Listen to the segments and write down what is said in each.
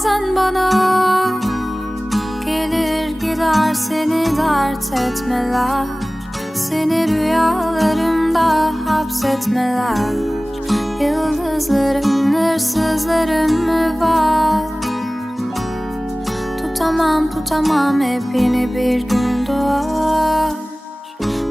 bazen bana Gelir gider seni dert etmeler. Seni rüyalarımda hapsetmeler. Yıldızlarım, hırsızlarım mı var? Tutamam tutamam hepini bir gün doğar.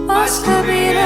Başka bir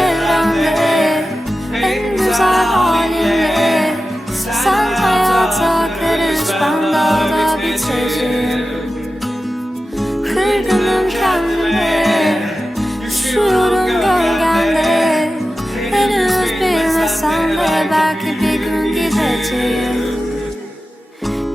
de belki bir gün gideceğim.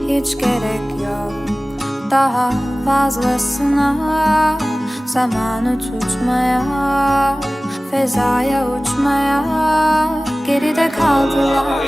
Hiç gerek yok. Daha fazlasına Zamanı tutmaya Fezaya uçmaya. Geride kaldılar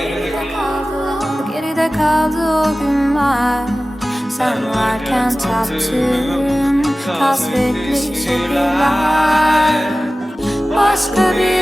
Geride kaldı o günler. Sen varken tattığım Kasvetli şekiller Başka bir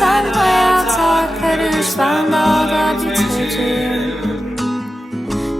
Sen hayata karış Ben daha da biteceğim.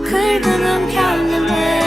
Kırgınım kendime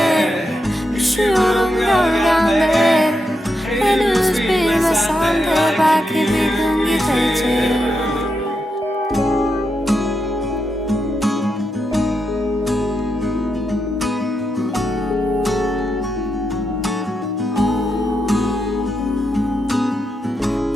Üşüyorum gölgende. Henüz bilmesem de Belki bir gün gideceğim.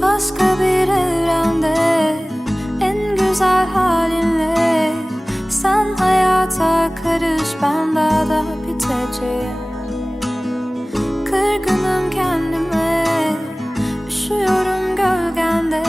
Başka bir da Kırgınım kendime Üşüyorum gölgende.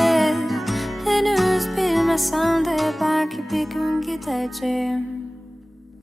Henüz bilmesem de Belki bir gün gideceğim